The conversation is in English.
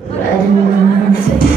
Red